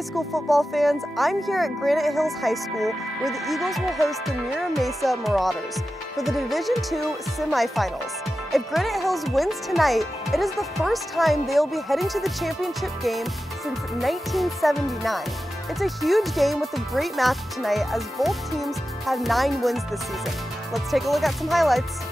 high school football fans. I'm here at Granite Hills High School where the Eagles will host the Mira Mesa Marauders for the Division II semifinals. If Granite Hills wins tonight, it is the first time they'll be heading to the championship game since 1979. It's a huge game with a great match tonight as both teams have nine wins this season. Let's take a look at some highlights.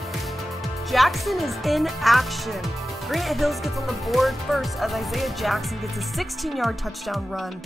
Jackson is in action. Granite Hills gets on the board first as Isaiah Jackson gets a 16-yard touchdown run.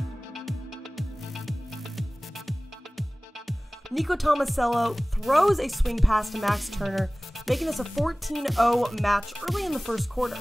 Nico Tomasello throws a swing pass to Max Turner, making this a 14-0 match early in the first quarter.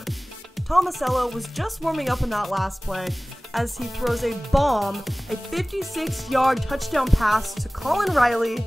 Tomasello was just warming up in that last play as he throws a bomb, a 56-yard touchdown pass to Colin Riley.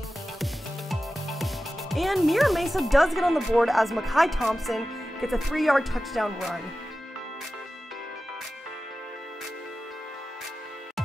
And Mira Mesa does get on the board as Makai Thompson gets a three-yard touchdown run.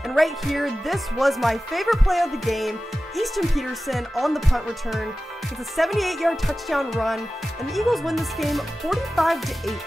And right here, this was my favorite play of the game. Easton Peterson on the punt return gets a 78-yard touchdown run, and the Eagles win this game 45 to 8.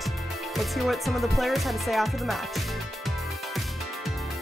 Let's hear what some of the players had to say after the match.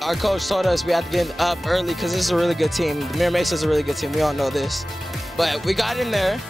Our coach told us we had to get up early because this is a really good team. The Mira Mesa is a really good team. We all know this. But we got in there,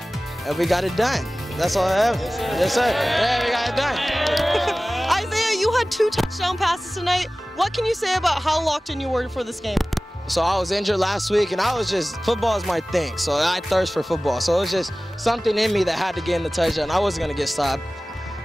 and we got it done. That's all I have. Yes, sir. Yeah, we got it done. Isaiah, you had two touchdown passes tonight. What can you say about how locked in you were for this game? So I was injured last week, and I was just football is my thing. So I thirst for football. So it was just something in me that had to get in the touchdown. I wasn't gonna get stopped.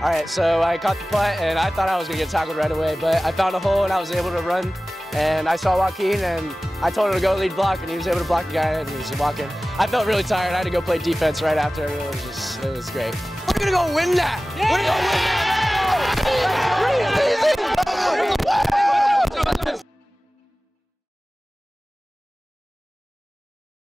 All right, so I caught the punt, and I thought I was gonna get tackled right away, but I found a hole and I was able to run. And I saw Joaquin, and I told him to go lead block, and he was able to block the guy, and he was walking. I felt really tired. I had to go play defense right after. It was just, it was great. We're gonna go win that. Yeah. We're gonna go win that.